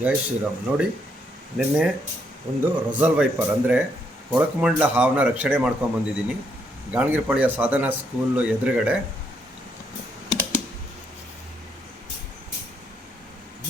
ಜೈ ಶ್ರೀರಾಮ್. ನೋಡಿ, ನಿನ್ನೆ ಒಂದು ರೊಸಲ್ ವೈಪರ್ ಅಂದರೆ ಕೊಳಕಮಂಡ್ಲ ಹಾವನ್ನ ರಕ್ಷಣೆ ಮಾಡ್ಕೊಂಬಂದಿದ್ದೀನಿ ಗಾಣಗಿರಪಳ್ಳಿಯ ಸಾಧನಾ ಸ್ಕೂಲ್ ಎದುರುಗಡೆ.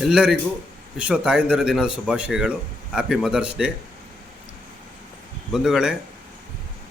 ಎಲ್ಲರಿಗೂ ವಿಶ್ವ ತಾಯಂದಿರ ದಿನದ ಶುಭಾಶಯಗಳು. ಹ್ಯಾಪಿ ಮದರ್ಸ್ ಡೇ ಬಂಧುಗಳೇ,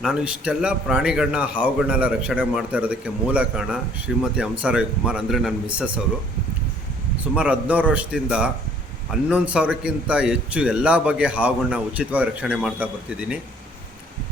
ನಾನು ಇಷ್ಟೆಲ್ಲ ಪ್ರಾಣಿಗಳನ್ನ, ಹಾವುಗಳನ್ನೆಲ್ಲ ರಕ್ಷಣೆ ಮಾಡ್ತಾ ಇರೋದಕ್ಕೆ ಮೂಲ ಕಾರಣ ಶ್ರೀಮತಿ ಹಂಸ ಕುಮಾರ್ ಅಂದರೆ ನನ್ನ ಮಿಸ್ಸಸ್ ಅವರು. ಸುಮಾರು ಹದಿನಾರು ವರ್ಷದಿಂದ ಹನ್ನೊಂದು ಸಾವಿರಕ್ಕಿಂತ ಹೆಚ್ಚು ಎಲ್ಲ ಬಗೆಯ ಹಾವುಗಳನ್ನ ಉಚಿತವಾಗಿ ರಕ್ಷಣೆ ಮಾಡ್ತಾ ಬರ್ತಿದ್ದೀನಿ.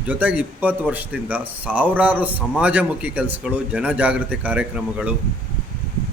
ಜೊತೆಗೆ ಇಪ್ಪತ್ತು ವರ್ಷದಿಂದ ಸಾವಿರಾರು ಸಮಾಜಮುಖಿ ಕೆಲಸಗಳು, ಜನಜಾಗೃತಿ ಕಾರ್ಯಕ್ರಮಗಳು,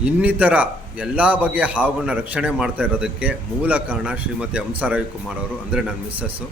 ಇನ್ನಿತರ ಎಲ್ಲ ಬಗೆಯ ಹಾವುಗಳನ್ನ ರಕ್ಷಣೆ ಮಾಡ್ತಾ ಇರೋದಕ್ಕೆ ಮೂಲ ಕಾರಣ ಶ್ರೀಮತಿ ಹಂಸ ರವಿಕುಮಾರ್ ಅವರು ಅಂದರೆ ನನ್ನ ಮಿಸ್ಸಸ್ಸು.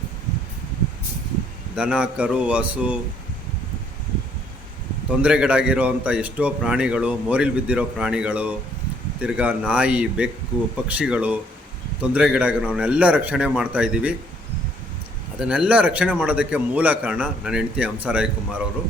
ದನ, ಕರು, ಹಸು ತೊಂದರೆಗೀಡಾಗಿರೋವಂಥ ಎಷ್ಟೋ ಪ್ರಾಣಿಗಳು, ಮೋರಿಲ್ ಬಿದ್ದಿರೋ ಪ್ರಾಣಿಗಳು, ತಿರ್ಗಾ ನಾಯಿ, ಬೆಕ್ಕು, ಪಕ್ಷಿಗಳು ತೊಂದರೆಗೀಡಾಗಿರೋವನ್ನೆಲ್ಲ ರಕ್ಷಣೆ ಮಾಡ್ತಾ ಇದ್ದೀವಿ. ಅದನ್ನೆಲ್ಲ ರಕ್ಷಣೆ ಮಾಡೋದಕ್ಕೆ ಮೂಲ ಕಾರಣ ನನ್ನ ಹೆಂಡತಿ ಹಂಸರಾಯ್ ಕುಮಾರ್ ಅವರು.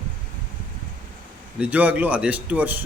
ನಿಜವಾಗ್ಲೂ ಅದೆಷ್ಟು ವರ್ಷ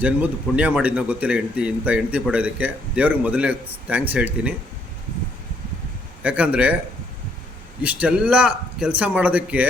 ಜನ್ಮದ ಪುಣ್ಯ ಮಾಡಿದ್ನೋ ಗೊತ್ತಿಲ್ಲ ಹೆಂಡ್ತಿ, ಇಂಥ ಹೆಂಡ್ತಿ ಪಡೆಯೋದಕ್ಕೆ. ದೇವ್ರಿಗೆ ಮೊದಲನೇ ಥ್ಯಾಂಕ್ಸ್ ಹೇಳ್ತೀನಿ. ಯಾಕಂದರೆ ಇಷ್ಟೆಲ್ಲ ಕೆಲಸ ಮಾಡೋದಕ್ಕೆ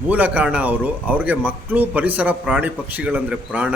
ಮೂಲ ಕಾರಣ ಅವರು. ಅವ್ರಿಗೆ ಮಕ್ಕಳು, ಪರಿಸರ, ಪ್ರಾಣಿ ಪಕ್ಷಿಗಳಂದರೆ ಪ್ರಾಣ.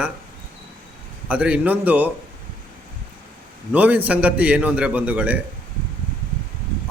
ಆದರೆ ಇನ್ನೊಂದು ನೋವಿನ ಸಂಗತಿ ಏನು ಅಂದರೆ ಬಂಧುಗಳೇ,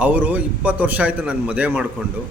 ಅವರು ಇಪ್ಪತ್ತು ವರ್ಷ ಆಯಿತು ನನ್ನ ಮದುವೆ ಮಾಡಿಕೊಂಡು,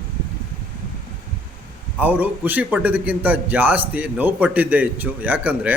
ಅವರು ಖುಷಿ ಪಟ್ಟಿದ್ದಕ್ಕಿಂತ ಜಾಸ್ತಿ ನೋವು ಪಟ್ಟಿದ್ದೇ ಹೆಚ್ಚು. ಯಾಕಂದರೆ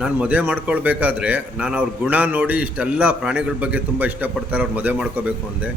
ನಾನು ಮದುವೆ ಮಾಡ್ಕೊಳ್ಬೇಕಾದ್ರೆ ನಾನು ಅವ್ರ ಗುಣ ನೋಡಿ ಇಷ್ಟೆಲ್ಲ ಪ್ರಾಣಿಗಳ ಬಗ್ಗೆ ತುಂಬ ಇಷ್ಟಪಡ್ತಾರೆ ಅವ್ರು ಮದುವೆ ಮಾಡ್ಕೋಬೇಕು ಅಂದೆ.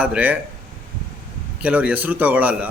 ಆದರೆ ಕೆಲವ್ರು ಹೆಸರು ತಗೊಳ್ಳಲ್ಲ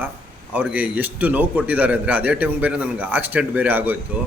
ಅವ್ರಿಗೆ ಎಷ್ಟು ನೋವು ಕೊಟ್ಟಿದ್ದಾರೆ ಅಂದರೆ ಅದೇ ಟೈಮ್ ಬೇರೆ ನನಗೆ ಆಕ್ಸಿಡೆಂಟ್ ಬೇರೆ ಆಗೋಯ್ತು.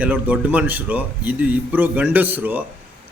ಕೆಲವ್ರು ದೊಡ್ಡ ಮನುಷ್ಯರು, ಇದು ಇಬ್ಬರು ಗಂಡಸರು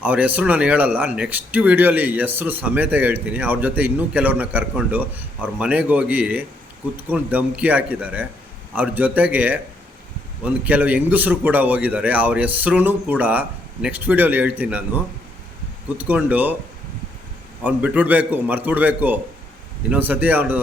ಅವ್ರ ಹೆಸರು ನಾನು ಹೇಳಲ್ಲ ನೆಕ್ಸ್ಟ್ ವೀಡಿಯೋಲಿ ಹೆಸರು ಸಮೇತ ಹೇಳ್ತೀನಿ. ಅವ್ರ ಜೊತೆ ಇನ್ನೂ ಕೆಲವ್ರನ್ನ ಕರ್ಕೊಂಡು ಅವ್ರ ಮನೆಗೆ ಹೋಗಿ ಕುತ್ಕೊಂಡು ಧಮ್ಕಿ ಹಾಕಿದ್ದಾರೆ. ಅವ್ರ ಜೊತೆಗೆ ಒಂದು ಕೆಲವು ಹೆಂಗಸರು ಕೂಡ ಹೋಗಿದ್ದಾರೆ. ಅವ್ರ ಹೆಸ್ರೂ ಕೂಡ ನೆಕ್ಸ್ಟ್ ವೀಡಿಯೋಲಿ ಹೇಳ್ತೀನಿ ನಾನು. ಕುತ್ಕೊಂಡು ಅವ್ನು ಬಿಟ್ಬಿಡ್ಬೇಕು ಮರ್ತು ಬಿಡಬೇಕು ಇನ್ನೊಂದು ಸತಿ ಅವನು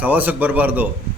ಸವಾಸಕ್ಕೆ ಬರಬಾರ್ದು.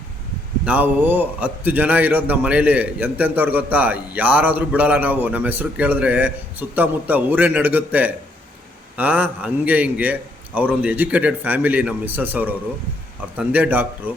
ನಾವು ಹತ್ತು ಜನ ಇರೋದು ನಮ್ಮ ಮನೇಲಿ ಎಂತೆಂಥವ್ರು ಗೊತ್ತಾ? ಯಾರಾದರೂ ಬಿಡೋಲ್ಲ ನಾವು. ನಮ್ಮ ಹೆಸರು ಕೇಳಿದ್ರೆ ಸುತ್ತಮುತ್ತ ಊರೇ ನಡುಗುತ್ತೆ. ಹಾಂ, ಹಂಗೆ ಹಿಂಗೆ. ಅವರೊಂದು ಎಜುಕೇಟೆಡ್ ಫ್ಯಾಮಿಲಿ ನಮ್ಮ ಮಿಸ್ಸಸ್ ಅವರವರು. ಅವ್ರ ತಂದೆ ಡಾಕ್ಟ್ರು.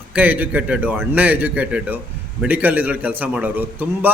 ಅಕ್ಕ ಎಜುಕೇಟೆಡು ಅಣ್ಣ ಎಜುಕೇಟೆಡು ಮೆಡಿಕಲ್ ಇದ್ರಲ್ಲಿ ಕೆಲಸ ಮಾಡೋರು. ತುಂಬ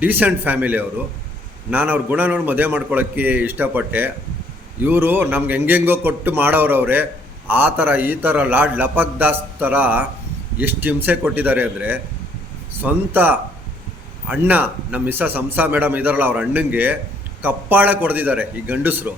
ಡೀಸೆಂಟ್ ಫ್ಯಾಮಿಲಿ ಅವರು. ನಾನು ಅವ್ರ ಗುಣ ನೋಡಿ ಮದುವೆ ಮಾಡ್ಕೊಳ್ಳೋಕ್ಕೆ ಇಷ್ಟಪಟ್ಟೆ. ಇವರು ನಮ್ಗೆ ಹೆಂಗೆಂಗೋ ಕೊಟ್ಟು ಮಾಡೋರವ್ರೆ. ಆ ಥರ ಈ ಥರ ಲಾಡ್ ಲಪಕ್ ದಾಸ್ ಥರ ಎಷ್ಟು ಹಿಂಸೆ ಕೊಟ್ಟಿದ್ದಾರೆ ಅಂದರೆ ಸ್ವಂತ ಅಣ್ಣ, ನಮ್ಮ ಮಿಸ್ಸಸ್ ಸಂಸಾ ಮೇಡಮ್ ಇದಾರಲ್ಲ ಅವ್ರ ಅಣ್ಣಂಗೆ ಕಪ್ಪಾಳೆ ಕೊಡ್ದಿದ್ದಾರೆ ಈ ಗಂಡಸರು.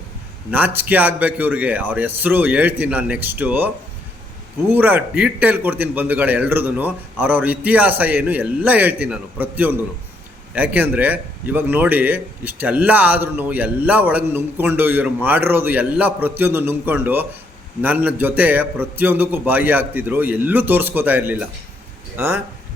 ನಾಚಿಕೆ ಆಗ್ಬೇಕು ಇವ್ರಿಗೆ. ಅವ್ರ ಹೆಸರು ಹೇಳ್ತೀನಿ ನಾನು ನೆಕ್ಸ್ಟು. ಪೂರ ಡೀಟೇಲ್ ಕೊಡ್ತೀನಿ ಬಂಧುಗಳ ಎಲ್ರದ್ದು ಅವ್ರವ್ರ ಇತಿಹಾಸ ಏನು ಎಲ್ಲ ಹೇಳ್ತೀನಿ ನಾನು ಪ್ರತಿಯೊಂದೂ ಯಾಕೆಂದರೆ ಇವಾಗ ನೋಡಿ, ಇಷ್ಟೆಲ್ಲ ಆದ್ರೂ ಎಲ್ಲ ಒಳಗೆ ನುಂಗ್ಕೊಂಡು ಇವರು ಮಾಡಿರೋದು ಎಲ್ಲ ಪ್ರತಿಯೊಂದು ನುಂಗ್ಕೊಂಡು ನನ್ನ ಜೊತೆ ಪ್ರತಿಯೊಂದಕ್ಕೂ ಭಾಗಿಯಾಗ್ತಿದ್ರು ಎಲ್ಲೂ ತೋರಿಸ್ಕೋತಾ ಇರಲಿಲ್ಲ.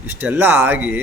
ಇಷ್ಟೆಲ್ಲ ಆಗಿ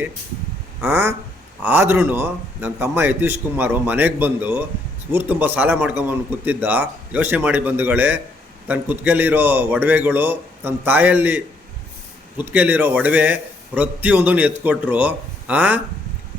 ಆದ್ರೂ ನನ್ನ ತಮ್ಮ ಯತೀಶ್ ಕುಮಾರು ಮನೆಗೆ ಬಂದು ಊರು ತುಂಬ ಸಾಲ ಮಾಡ್ಕೊಂಬಂದು ಕೂತಿದ್ದ. ಯೋಚನೆ ಮಾಡಿ ಬಂಧುಗಳೇ ತನ್ನ ಕುತ್ತಿಗೆಲಿರೋ ಒಡವೆಗಳು ತನ್ನ ತಾಯಲ್ಲಿ ಕುತ್ತಿಗೆಲಿರೋ ಒಡವೆ ಪ್ರತಿಯೊಂದನ್ನು ಎತ್ಕೊಟ್ರು.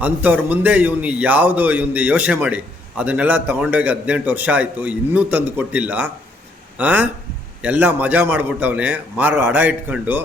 ಅಂಥವ್ರ ಮುಂದೆ ಇವನು ಯಾವುದು ಇವನು ಯೋಚನೆ ಮಾಡಿ. ಅದನ್ನೆಲ್ಲ ತೊಗೊಂಡೋಗಿ ಹದಿನೆಂಟು ವರ್ಷ ಆಯಿತು, ಇನ್ನೂ ತಂದು ಕೊಟ್ಟಿಲ್ಲ. ಎಲ್ಲ ಮಜಾ ಮಾಡಿಬಿಟ್ಟವನೆ, ಮಾರು ಅಡ ಇಟ್ಕೊಂಡು,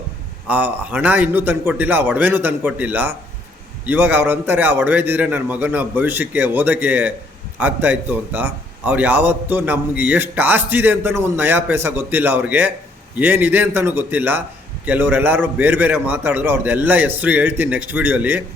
ಆ ಹಣ ಇನ್ನೂ ತಂದುಕೊಟ್ಟಿಲ್ಲ, ಆ ಒಡವೆನೂ ತಂದುಕೊಟ್ಟಿಲ್ಲ. ಇವಾಗ ಅವ್ರು ಅಂತಾರೆ, ಆ ಒಡವೆ ಇದ್ದಿದ್ರೆ ನನ್ನ ಮಗನ ಭವಿಷ್ಯಕ್ಕೆ ಓದೋಕ್ಕೆ ಆಗ್ತಾಯಿತ್ತು ಅಂತ. ಅವ್ರು ಯಾವತ್ತೂ ನಮಗೆ ಎಷ್ಟು ಆಸ್ತಿ ಇದೆ ಅಂತಲೂ ಒಂದು ನಯಾ ಪೈಸ ಗೊತ್ತಿಲ್ಲ ಅವ್ರಿಗೆ. ಏನಿದೆ ಅಂತಲೂ ಗೊತ್ತಿಲ್ಲ. ಕೆಲವರೆಲ್ಲರೂ ಬೇರೆ ಬೇರೆ ಮಾತಾಡಿದ್ರು ಅವ್ರದ್ದೆಲ್ಲ ಹೆಸರು ಹೇಳ್ತೀನಿ ನೆಕ್ಸ್ಟ್ ವೀಡಿಯೋಲಿ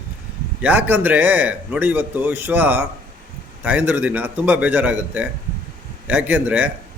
ಯಾಕಂದರೆ, ನೋಡಿ ಇವತ್ತು ವಿಶ್ವ ತಾಯಂದ್ರ ದಿನ, ತುಂಬ ಬೇಜಾರಾಗುತ್ತೆ. ಯಾಕೆಂದರೆ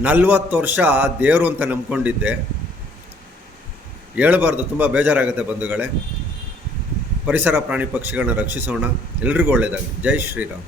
ನಲ್ವತ್ತು ವರ್ಷ ದೇವರು ಅಂತ ನಂಬ್ಕೊಂಡಿದ್ದೆ. ಹೇಳಬಾರ್ದು, ತುಂಬ ಬೇಜಾರಾಗುತ್ತೆ ಬಂಧುಗಳೇ. ಪರಿಸರ ಪ್ರಾಣಿ ಪಕ್ಷಿಗಳನ್ನ ರಕ್ಷಿಸೋಣ. ಎಲ್ರಿಗೂ ಒಳ್ಳೆಯದಾಗಲಿ ಜೈ ಶ್ರೀರಾಮ್.